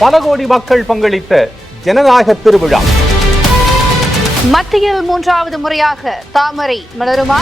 பல கோடி மக்கள் பங்களித்த ஜனநாயக திருவிழா. மத்தியில் மூன்றாவது முறையாக தாமரை மலருமா?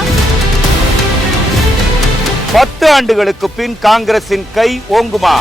பத்து ஆண்டுகளுக்கு பின் காங்கிரசின் கை ஓங்குமா?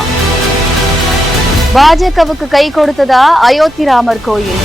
பாஜகவுக்கு கை கொடுத்ததா அயோத்தி ராமர் கோயில்?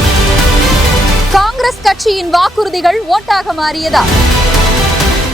காங்கிரஸ் கட்சியின் வாக்குறுதிகள் ஓட்டாக மாறியதா?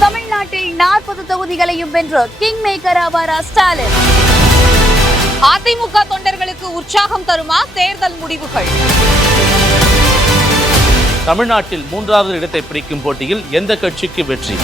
தமிழ்நாட்டில் நாற்பது தொகுதிகளையும் வென்று கிங் மேக்கர் ஆவாரா ஸ்டாலின்? அதிமுக தொண்டர்களுக்கு உற்சாகம் தருமா தேர்தல் முடிவுகள்? தமிழ்நாட்டில் மூன்றாவது இடத்தை பிடிக்கும் போட்டியில் எந்த கட்சிக்கு வெற்றி?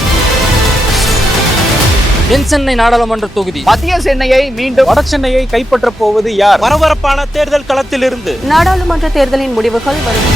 தென் சென்னை நாடாளுமன்ற தொகுதி. மத்திய சென்னையை மீண்டும் வட சென்னையை கைப்பற்றப் போவது யார்? பரபரப்பான தேர்தல் களத்திலிருந்து. நாடாளுமன்ற தேர்தலின் முடிவுகள் வரும்.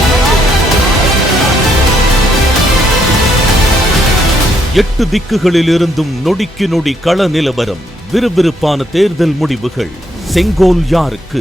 எட்டு திக்குகளிலிருந்தும் நொடிக்கு நொடி கள நிலவரம். விறுவிறுப்பான தேர்தல் முடிவுகள். செங்கோல் யாருக்கு?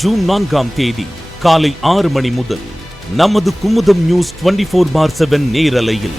ஜூன் நான்காம் தேதி காலை ஆறு மணி முதல் நமது Kumudam news twenty four by seven நேரலையில்.